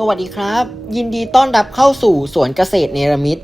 สวัสดีครับ ยินดีต้อนรับเข้าสู่สวนเกษตรเนรมิต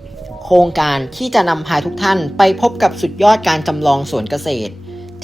โครงการที่จะนำพาทุกท่านไปพบกับสุดยอดการจำลองสวนเกษตร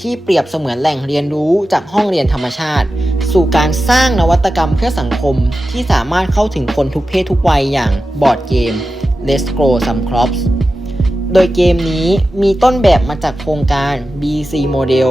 ที่เปรียบเสมือนแหล่งเรียนรู้จากห้องเรียนธรรมชาติ สู่การสร้างนวัตกรรมเพื่อสังคมที่สามารถเข้าถึงคนทุกเพศทุกวัยอย่างบอร์ดเกม Let's Grow Some Crops โดยเกมนี้มีต้นแบบมาจากโครงการ BC Model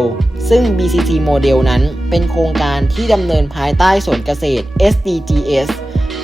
ซึ่ง BCC Model นั้นเป็นโครงการที่ดำเนินภายใต้สวนเกษตร SDGs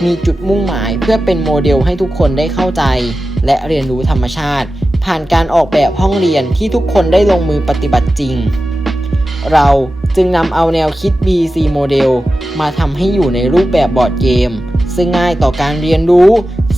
มีจุดมุ่งหมายเพื่อเป็นโมเดลให้ทุกคนได้เข้าใจ และเรียนรู้ธรรมชาติ ผ่านการออกแบบห้องเรียนที่ทุกคนได้ลงมือปฏิบัติจริง เราจึงนำเอาแนวคิด BC Model มาทำให้อยู่ในรูปแบบบอร์ดเกม ซึ่งง่ายต่อการเรียนรู้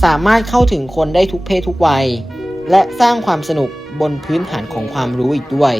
สามารถเข้าถึงคนได้ทุกเพศทุกวัย และสร้างความสนุกบนพื้นฐานของความรู้อีกด้วย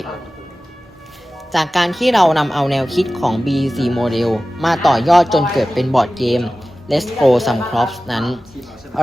จากการที่เรานำเอาแนวคิดของ BC Model มาต่อยอดจนเกิดเป็นบอร์ดเกม Let's Go Some Crops นั้น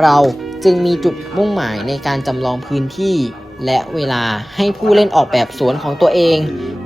เราจึงมีจุดมุ่งหมายในการจำลองพื้นที่และเวลาให้ผู้เล่นออกแบบสวนของตัวเอง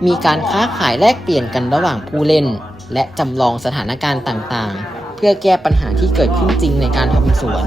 มีการค้าขายแลกเปลี่ยนกันระหว่างผู้เล่น และจำลองสถานการณ์ต่างๆ เพื่อแก้ปัญหาที่เกิดขึ้นจริงในการทำสวน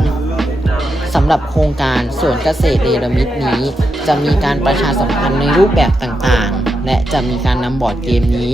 สำหรับโครงการสวนเกษตรเนรมิตนี้ จะมีการประชาสัมพันธ์ในรูปแบบต่างๆ และจะมีการนำบอร์ดเกมนี้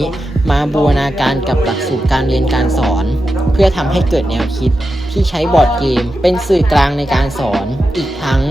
มาบูรณาการกับหลักสูตรการเรียนการสอน เพื่อทำให้เกิดแนวคิดที่ใช้บอร์ดเกม เป็นสื่อกลางในการสอน อีกทั้ง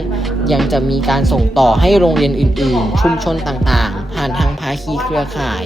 ยังจะมีการส่งต่อให้โรงเรียนอื่น ๆ ชุมชนต่างๆ ผ่านทางภาคีเครือข่าย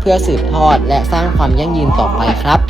เพื่อสืบทอดและสร้างความยั่งยืนต่อไปครับ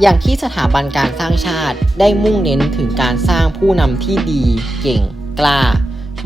อย่างที่สถาบันการสร้างชาติได้มุ่งเน้นถึงการสร้างผู้นำที่ดี เก่ง กล้า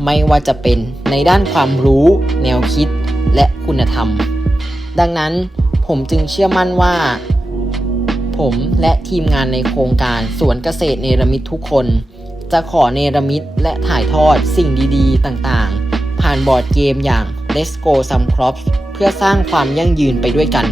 ไม่ว่าจะเป็นในด้านความรู้ แนวคิด และคุณธรรม ดังนั้นผมจึงเชื่อมั่นว่า ผมและทีมงานในโครงการสวนเกษตรเนรมิตทุกคน จะขอเนรมิตและถ่ายทอดสิ่งดีๆ ต่างๆ ผ่านบอร์ดเกมอย่าง Let's Go Some Crops เพื่อสร้างความยั่งยืนไปด้วยกัน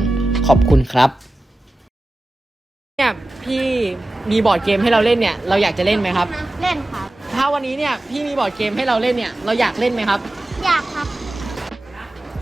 ขอบคุณครับเนี่ยพี่มีบอร์ดเกมให้เราเล่นเนี่ยเราอยากจะเล่นไหมครับ เล่นครับ ถ้าวันนี้เนี่ยพี่มีบอร์ดเกมให้เราเล่นเนี่ยเราอยากเล่นไหมครับอยากครับ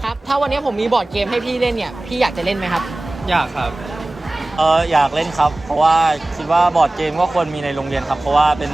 ครับถ้าวันนี้ผมมีบอร์ดเกมให้พี่เล่นเนี่ยพี่อยากจะเล่นไหมครับ อยากครับ เอออยากเล่นครับ เพราะว่าคิดว่าบอร์ดเกมก็ควรมีในโรงเรียนครับ เพราะว่าเป็น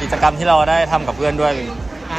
กิจกรรมที่เราได้ทำกับเพื่อนด้วย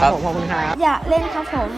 ครับผมขอบคุณครับอยากเล่นครับผม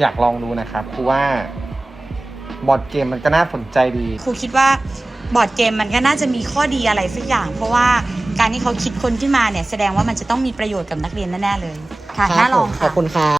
อยากลองดูนะครับเพราะว่าบอร์ดเกมมันก็น่าสนใจดี ครูคิดว่าบอร์ดเกมมันก็น่าจะมีข้อดีอะไรสักอย่าง เพราะว่าการที่เขาคิดคนขึ้นมาเนี่ยแสดงว่ามันจะต้องมีประโยชน์กับนักเรียนแน่ๆเลย ค่ะครับน่าลองผมขค่ะอบคุณครับ